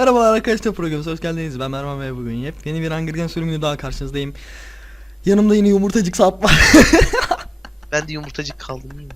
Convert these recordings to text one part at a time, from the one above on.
Merhabalar arkadaşlar programımıza hoş geldiniz. Ben Mervan ve bugün yepyeni bir Hunger Games sürümünü daha karşınızdayım. Yanımda yine yumurtacık sap var. Ben de yumurtacık kaldım değil mi?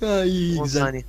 Ha, iyi 10 güzel. saniye.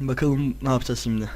Bakalım ne yapacağız şimdi.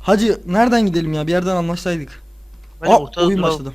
Hacı nereden gidelim ya? Bir yerden anlaşsaydık. Ben Aa, ortada oyun duralım. başladı.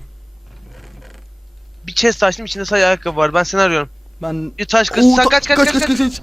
Bir chest açtım içinde sadece ayakkabı var. Ben seni arıyorum. Ben Bir taş kız. Oo, Sen ta- kaç kaç kaç kaç.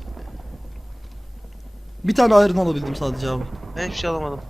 Bir tane ayrın alabildim sadece abi. Ben hiçbir şey alamadım.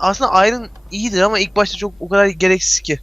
Aslında Iron iyidir ama ilk başta çok o kadar gereksiz ki.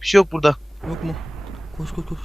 Bir şey yok burada. Yok mu? Koş koş koş.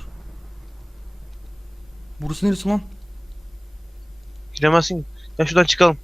Burası neresi lan? Giremezsin. Ya şuradan çıkalım.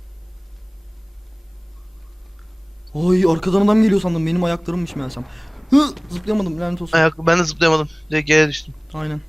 Ay arkadan adam geliyor sandım. Benim ayaklarımmış meğersem. Hı zıplayamadım lanet olsun. Ayak ben de zıplayamadım. Direkt yere düştüm. Aynen.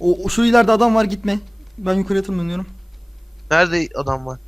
O, o şu ileride adam var gitme. Ben yukarıya tırmanıyorum. Nerede adam var?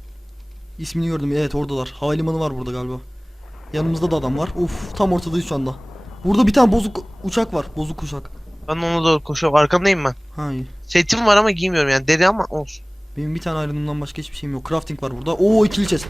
İsmini gördüm. Evet oradalar. Havalimanı var burada galiba. Yanımızda da adam var. Uf tam ortadayız şu anda. Burada bir tane bozuk uçak var. Bozuk uçak. Ben ona doğru koşuyorum. Arkamdayım ben. Ha iyi. Setim var ama giymiyorum yani. Deri ama olsun. Benim bir tane ayrımından başka hiçbir şeyim yok. Crafting var burada. Oo ikili chest.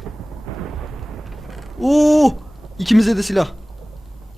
Oo! İkimize de silah.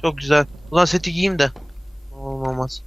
Çok güzel. Ulan seti giyeyim de. Olmaz.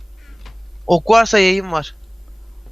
Ok varsa yayın var.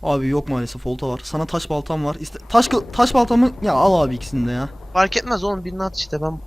Abi yok maalesef olta var. Sana taş baltam var. İste taş taş baltamı ya al abi ikisini de ya. Fark etmez oğlum birini at işte ben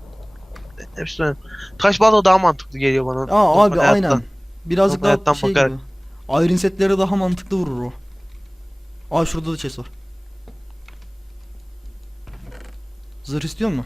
hepsini oynarım. Taş balta daha mantıklı geliyor bana. Aa abi hayattan. aynen. Birazcık Normal daha şey bakarak. gibi. Iron setlere daha mantıklı vurur o. Aa şurada da chest var. Zırh istiyor mu?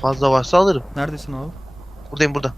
Fazla varsa alırım. Neredesin abi? Buradayım burada.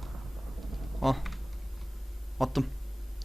Attım.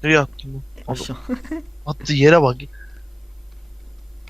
Nereye attın? Aşağı. Attığı yere bak.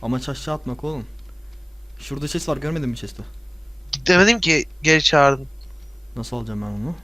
Amaç aşağı atmak oğlum. Şurada chest var görmedin mi chest'i? Demedim ki geri çağırdım. Nasıl alacağım ben onu?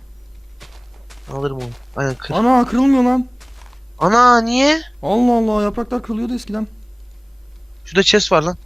Alırım onu. Aynen kır. Ana kırılmıyor lan. Ana niye? Allah Allah yapraklar kırılıyordu eskiden. Şurada chest var lan.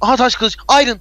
Aha taş kılıç. Iron.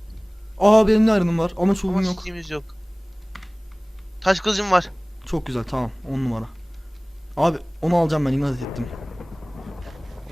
Aa benim de iron'ım var ama çubuğum Ama yok. stickimiz yok. Taş kılıcım var. Çok güzel tamam 10 numara. Abi onu alacağım ben inat ettim.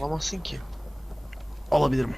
Alamazsın ki. Alabilirim.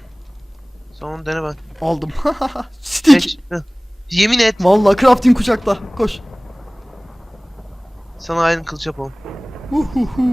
Onu dene ben. Aldım. Stick. Hı. Yemin et. Vallahi crafting kucakta. Koş. Sana iron kılıç yapalım. Huhuhu.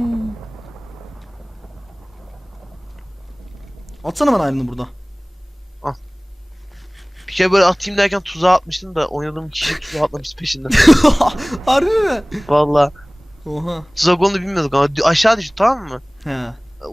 Atsana bana iron'ı burada. Bir kere böyle atayım derken tuzağa atmıştım da oynadığım kişi tuzağa atlamış peşinden. Harbi mi? Vallahi. Oha. Tuzak olduğunu bilmiyorduk ama aşağı düştü tamam mı? He.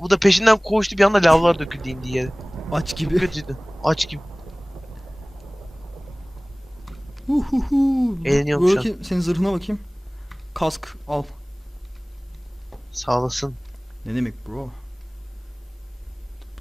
Bu da peşinden koştu bir anda lavlar döküldü indiği yere. Aç Çok gibi. kötüydü. Aç gibi. Huhuhu. Eğleniyorum şu an. bakayım, Senin zırhına bakayım. Kask al. Sağ olasın. Ne demek bro?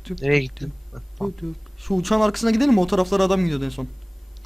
Tüp, Nereye gittin? tüp, tüp. Şu uçağın arkasına gidelim mi? O taraflara adam gidiyordu en son.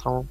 Tamam.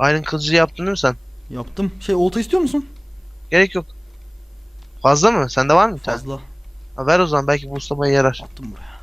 Iron kılıcı yaptın değil mi sen? Yaptım. Şey olta istiyor musun? Gerek yok. Fazla mı? Sende var mı bir tane? Fazla. Ha, ver o zaman belki boostlamaya yarar. Attım buraya.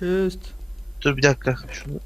Chest. Dur bir dakika. Şunu Ye-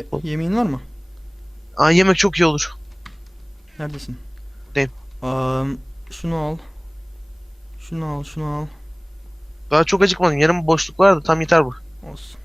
yapalım. yemeğin var mı? Aa yemek çok iyi olur. Neredesin? Buradayım. Am, şunu al. Şunu al, şunu al. Daha çok acıkmadım. Yarım boşluk var da tam yeter bu. Olsun.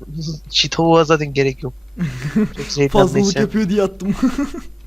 Çiğ tavuğa zaten gerek yok. Çok Fazlalık neyse. yapıyor diye attım.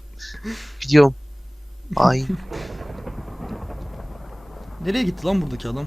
Gidiyorum. Ay. Nereye gitti lan buradaki adam?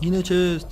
Yine chest.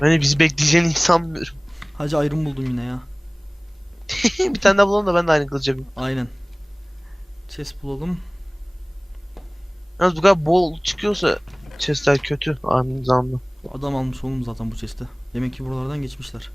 Ben bizi bekleyeceğini hiç sanmıyorum. Hacı ayrım buldum yine ya. bir tane daha bulalım da ben de aynı kılıcı yapayım. Aynen. Chest bulalım. Yalnız bu kadar bol çıkıyorsa chestler kötü. Amin zamlı. Adam almış oğlum zaten bu chest'i. Demek ki buralardan geçmişler.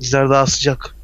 Bizler daha sıcak.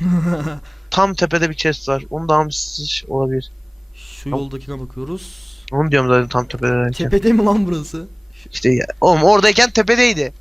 Tam tepede bir chest var. Onu da almışsız olabilir. Şu yoldakine bakıyoruz. Onu diyorum zaten tam tepede derken. Tepede mi lan burası? İşte ya. Oğlum oradayken tepedeydi.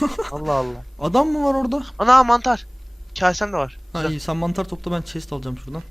Allah Allah. Adam mı var orada? Ana mantar. Kasem de var. Ha Güzel. iyi sen mantar topla ben chest alacağım şuradan.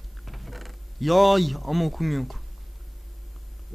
Yay ama okum yok.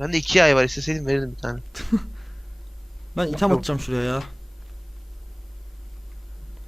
Bende iki ay var isteseydim verirdim bir tane. Ben item atacağım şuraya ya.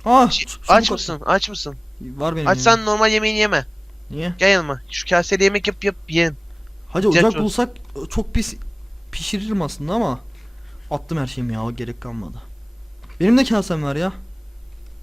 Aa, Ş- şu- Aç mısın? Aç mısın? Var benim. Aç yanımda. sen normal yemeğini yeme. Niye? Gel yanıma. Şu kaseli yemek yap yap yiyelim. Hacı Sıcak ocak çok. bulsak çok pis pişiririm aslında ama Attım her şeyimi ya gerek kalmadı. Benim de kasem var ya.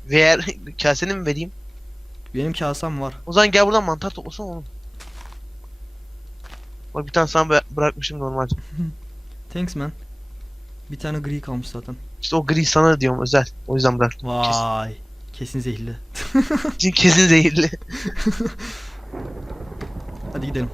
Ver kaseni mi vereyim? Benim kasem var. O zaman gel buradan mantar toplasana oğlum. Bak bir tane sana bı- bırakmışım normal. Thanks man. Bir tane gri kalmış zaten. İşte o gri sana diyorum özel. O yüzden bıraktım. Vay. Kesin zehirli. Kesin zehirli. Hadi gidelim.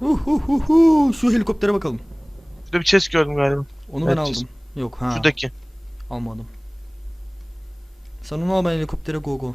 Uhuhuhu. Şu helikoptere bakalım. Şurada bir chest gördüm galiba. Onu ben Evet, aldım. Yok ha. Şuradaki. Almadım. Sen onu al ben helikoptere go go.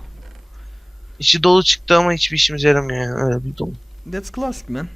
İçi dolu çıktı ama hiçbir işimize yaramıyor yani. Öyle bir dolu. That's classic man.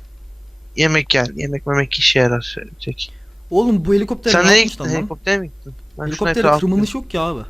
Yemek gel. Yemek memek işe yarar. Tek. Oğlum bu helikopter Sen ne nereye gittin? Helikoptere mi gittin? Ben Helikoptere tırmanış yok ki abi.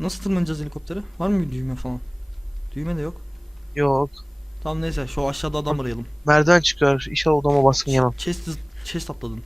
Nasıl tırmanacağız helikoptere? Var mı bir düğme falan? Düğme de yok. Yok. Tamam neyse şu aşağıda adam arayalım. Merdiven çıkıyor. İnşallah odama baskın yemem. Chest, chest atladın.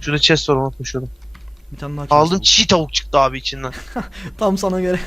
Şurada chest var unutmuşum. Bir tane daha chest Aldım atladın. çiğ tavuk çıktı abi içinden. Tam sana göre.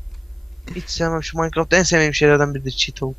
Hiç sevmem şu Minecraft'ta en sevmediğim şeylerden biridir çiğ tavuk.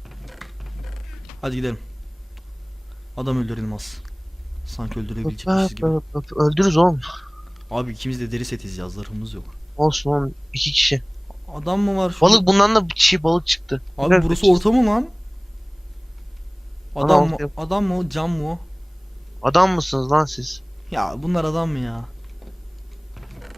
Hadi gidelim. Adam öldürelim az. Sanki öldürebilecekmişiz gibi. Öldürürüz oğlum. Abi ikimiz de deri setiz ya zırhımız yok. Olsun oğlum. iki kişi. Adam mı var? şurada? Balık bundan da çiğ balık çıktı. Abi Biraz burası orta mı lan? Adam mı? Adam mı o? Cam mı o? Adam mısınız lan siz? Ya bunlar adam mı ya?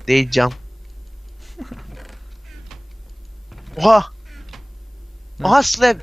Değil cam. Oha! Ne? Aha slab!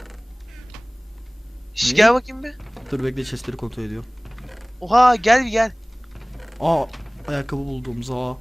Şş, Ne? gel bakayım bir. Dur bekle chestleri kontrol ediyorum. Oha gel bir gel. Aa ayakkabı buldum za.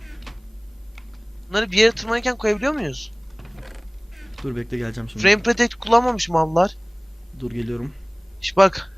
Bunları bir yere tırmanırken koyabiliyor muyuz? Dur bekle geleceğim şimdi. Frame protect kullanmamış mallar. Dur geliyorum. Şş bak.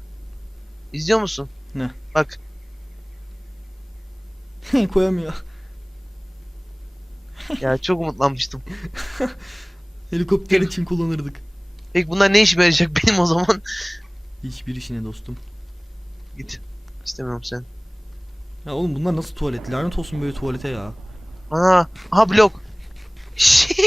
İzliyor musun? Ne? Bak. Koyamıyor. Ya çok umutlanmıştım. Helikopter için kullanırdık. Peki bunlar ne işime yarayacak benim o zaman? Hiçbir işine dostum. Git. İstemiyorum seni. Ya oğlum bunlar nasıl tuvalet? Lanet olsun böyle tuvalete ya. Aha. Aha blok.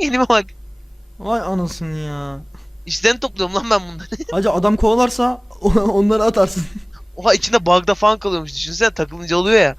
Elime bak. Vay anasını ya. İşten topluyorum lan ben bunları. Hacı adam kovalarsa onları atarsın. Oha içinde bug'da falan kalıyormuş. Düşünsene takılınca oluyor ya.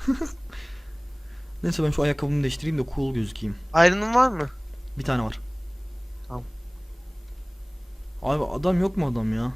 Neyse ben şu ayakkabımı değiştireyim de cool gözükeyim. Iron'ın var mı? Bir tane var. Tamam. Abi adam yok mu adam ya?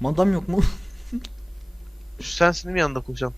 Madam yok mu? Şu sensin mi yanında koşacağım?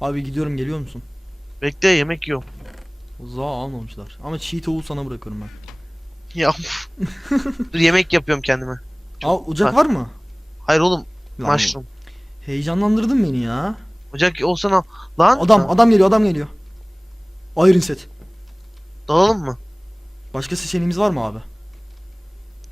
Abi gidiyorum geliyor musun? Bekle yemek yiyorum. Za almamışlar. Ama çiğ tavuğu sana bırakıyorum ben. Ya. Dur yemek yapıyorum kendime. Aa ocak var. var mı? Hayır oğlum. Lan, Mushroom. Heyecanlandırdın beni ya. Ocak olsana. Lan. Adam Ha, adam geliyor adam geliyor. Iron set. Dalalım mı? Başka seçeneğimiz var mı abi?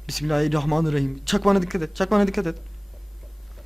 Bismillahirrahmanirrahim. Çakmana dikkat et. Çakmana dikkat et.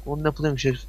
Onun yapılıyormuş herif.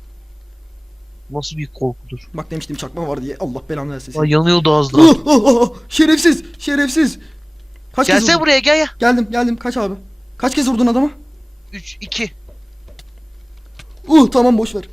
Nasıl bir korkudur. Bak demiştim çakma var diye. Allah belanı versin seni. yanıyordu az daha. Oh, oh, oh, şerefsiz. Şerefsiz. Kaç kez Gelsene vurdun? buraya gel ya. Geldim geldim. Kaç abi? Kaç kez vurdun adamı? 3 2. Uh tamam boş ver.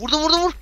Vurdum vurdum vur.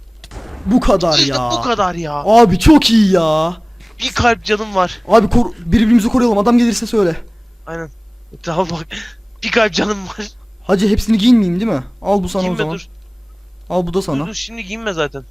Bu kadar İşte ya. bu kadar ya. Abi çok iyi ya. Bir kalp canım var. Abi kor birbirimizi koruyalım. Adam gelirse söyle. Aynen. Etrafa bak. Bir kalp canım var. Hacı hepsini giyinmeyeyim değil mi? Al bu sana o Giyinme zaman. dur. Al bu da Dur sana. dur şimdi giyinme zaten.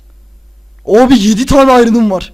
Abi 7 tane ayrınım var.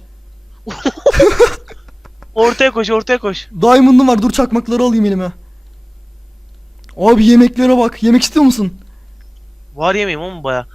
Ortaya koş ortaya koş. Diamond'ım var. Dur çakmakları alayım elime. Abi yemeklere bak. Yemek istiyor musun? Var yemeğim oğlum baya.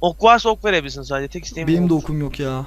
Ok varsa ok verebilirsin sadece. Tek isteğim Benim de okum yok ya.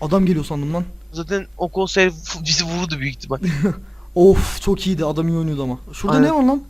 Adam geliyor sandım lan. Zaten ok olsa herif bizi vururdu büyük ihtimal. Of çok iyiydi. Adam iyi oynuyordu ama. Şurada Aynen. ne var lan?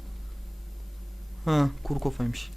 Ha kuru kafaymış.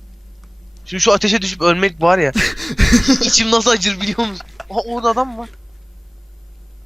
Şimdi şu ateşe düşüp ölmek var ya. içim nasıl acır biliyor musun? Aha orada adam mı var?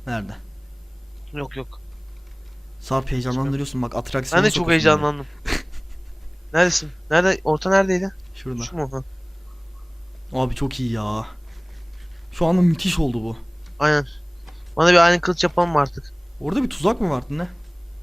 Nerede? Yok yok. Sarp heyecanlandırıyorsun bak atraksiyona Ben de çok heyecanlandım. Neredesin? Nerede? Orta neredeydi? Şurada. Şu mu? Ha. Abi çok iyi ya. Şu anda müthiş oldu bu. Aynen. Bana bir aynı kılıç yapalım mı artık? Orada bir tuzak mı vardı ne?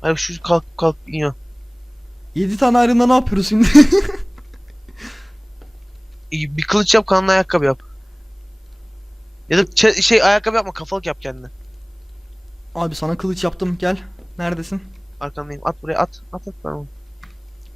Hayır şu kalk kalk iniyor. 7 tane ayrında ne yapıyoruz şimdi? İyi, Bir kılıç yap kanlı ayakkabı yap. Ya da şey ayakkabı yapma kafalık yap kendine. Abi sana kılıç yaptım gel. Neredesin? Arkandayım at buraya at at at onu.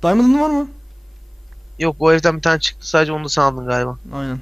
Diamond'ın var mı? Yok o evden bir tane çıktı sadece onu da sen aldın galiba. Aynen.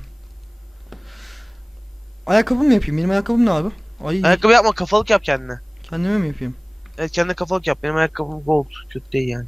Ayakkabı mı yapayım? Benim ayakkabım ne abi? Ay Ayakkabı yapma kafalık yap kendine. kendime mi yapayım? Evet kendine kafalık yap. Benim ayakkabım gold. Kötü değil yani.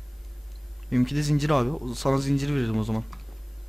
Benimki de zincir abi. Sana zincir veririm o zaman.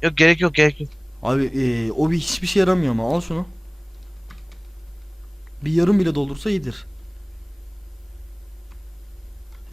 Yok gerek yok gerek yok. Abi eee, o bir hiçbir şey yaramıyor ama al şunu. Bir yarım bile doldursa iyidir.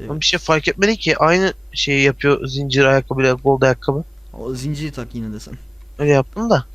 Evet. Ama bir şey fark etmedi ki. Aynı şeyi yapıyor zincir ayakkabıyla gold ayakkabı. O zinciri tak yine de sen. Öyle yaptım da.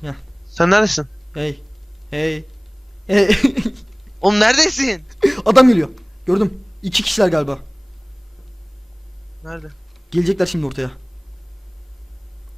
Heh. Sen neredesin? Hey. Hey. Hey. Oğlum neredesin? Adam geliyor. Gördüm. İki kişiler galiba. Nerede? Gelecekler şimdi ortaya.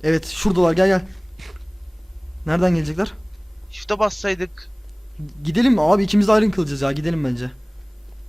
Evet şuradalar gel gel. Nereden gelecekler? Shift'e bassaydık. Gidelim mi abi ikimiz de ayrı kılacağız ya gidelim bence.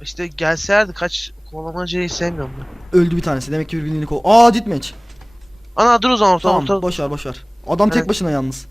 İşte gelselerdi kaç kovalamacayı sevmiyorum ben. Öldü bir tanesi demek ki birbirini kol. Aa ditmeç. Ana dur o zaman ortada Tamam ortada. boş ver boş ver. Adam tek Evet. başına yalnız.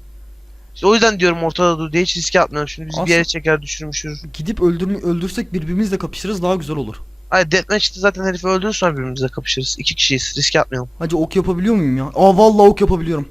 İşte o yüzden diyorum ortada dur diye hiç riske atmıyorum. Şimdi Aslında- bir yere çeker düşürmüşür. Gidip öldürme öldürsek birbirimizle kapışırız daha güzel olur. Hayır deathmatch'te zaten herifi öldürür sonra birbirimize kapışırız. İki kişiyiz riske atmayalım. Hacı ok yapabiliyor muyum ya? Aa vallahi ok yapabiliyorum.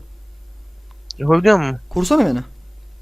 Yapabiliyor musun? Korusana beni.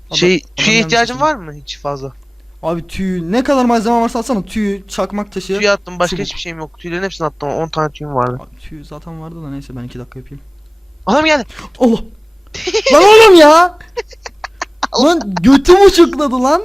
Adam- şey adam tüye gelmiş ihtiyacın var mı hiç fazla? Abi tüy ne kadar malzeme varsa atsana tüy, çakmak taşı. Tüy attım başka çubuk. hiçbir şeyim yok. Tüylerin hepsini attım 10 tane tüyüm vardı. Abi, tüy zaten vardı da neyse ben iki dakika yapayım. Adam geldi. Allah. lan oğlum ya. lan götüm uçukladı lan.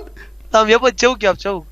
Tamam yap hadi çabuk yap çabuk.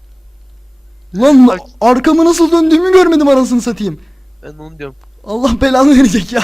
Lan Bak. arkamı nasıl döndüğümü görmedim anasını satayım. Ben onu diyorum. Allah belanı verecek ya.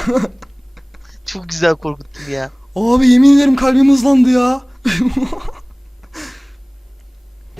Çok güzel korkuttun ya. Abi yemin ederim kalbim hızlandı ya.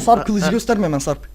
Sarp kılıcı gösterme hemen Sarp.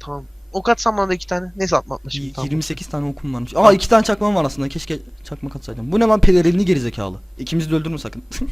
Tamam. Ok atsam bana da iki tane. Neyse atma atma şimdi tamam. 28 tane okum varmış. Aa iki tane çakmam var aslında. Keşke çakmak atsaydım. Bu ne lan pelerinli gerizekalı. İkimizi de öldürme sakın.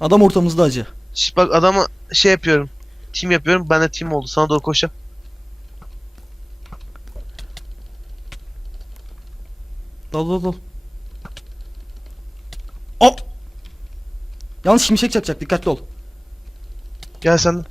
Adam ortamızda acı. Şş, bak adama şey yapıyorum. Team yapıyorum. Ben de team oldu. Sana doğru koşacağım. Dal dal dal. Aa! Yalnız şimşek çakacak dikkatli ol. Gel sen.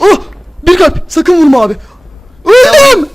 Oh! Bir kalp. Sakın vurma abi. Öldüm.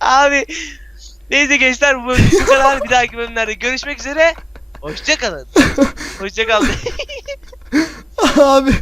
Abi. Neyse gençler bu bölüm bu kadar. Bir dahaki bölümlerde görüşmek üzere. Hoşçakalın. Hoşçakalın. abi.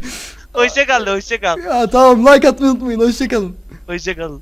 Hoşçakalın. Hoşçakalın. Ya tamam like atmayı unutmayın. Hoşçakalın. Hoşçakalın.